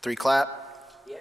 Three clap? Yeah.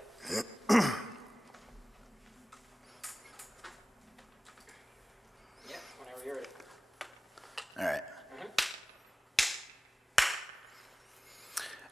All right.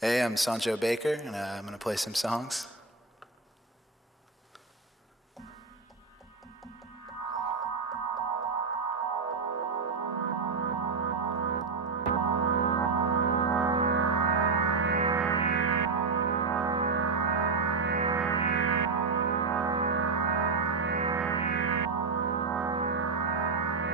Hey, I'm Sancho Baker, and uh, I'm going to play some songs.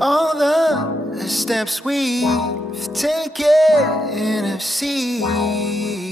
All the steps we've taken have seen.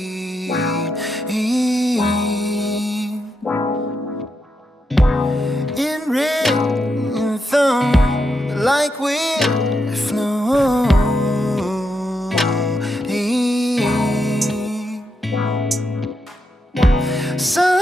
Sometimes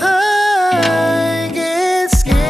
I get scared.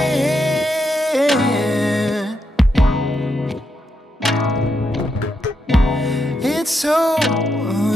It's so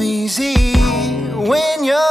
easy when you're.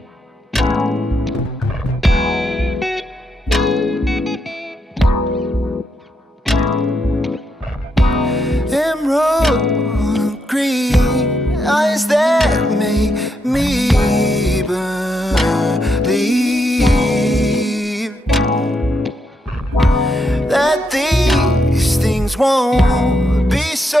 be so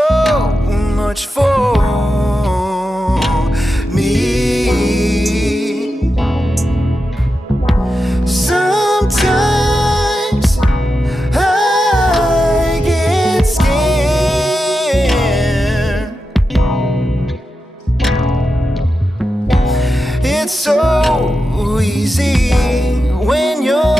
much for.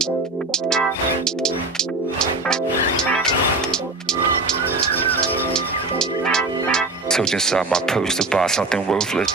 Took inside my purse to buy something worthless.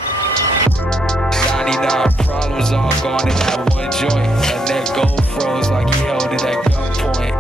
99 problems all gone in that one joint. And that gold froze like he held it at gunpoint.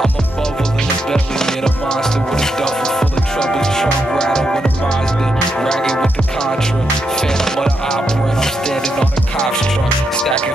I'm a bubble in his belly, and a monster with a duffel full of trouble. Trump rattle with a monster ragged with the Contra. Phantom of the opera, I'm standing on a cop's truck, stacking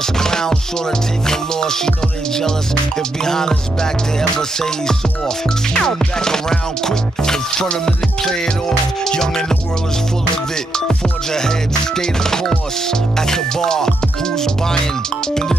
across. Clowns sort of take a loss. You know they jealous if behind his back they ever say he's soft. Spin back around quick in front of me they play it off. Young and the world is full of it. Forge ahead, stay the course. At the bar, who's buying? Been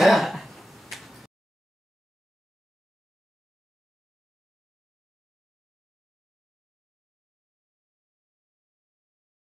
Yeah,